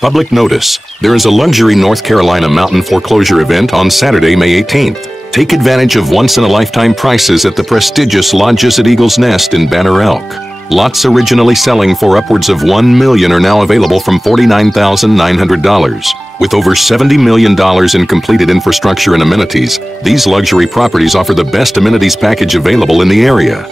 Public notice. There is a luxury North Carolina mountain foreclosure event on Saturday, May 18th. Take advantage of once-in-a-lifetime prices at the prestigious Lodges at Eagle's Nest in Banner Elk. Lots originally selling for upwards of $1 million are now available from $49,900. With over $70 million in completed infrastructure and amenities, these luxury properties offer the best amenities package available in the area.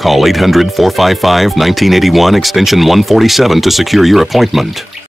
Call 800 455 1981 extension 147 to secure your appointment.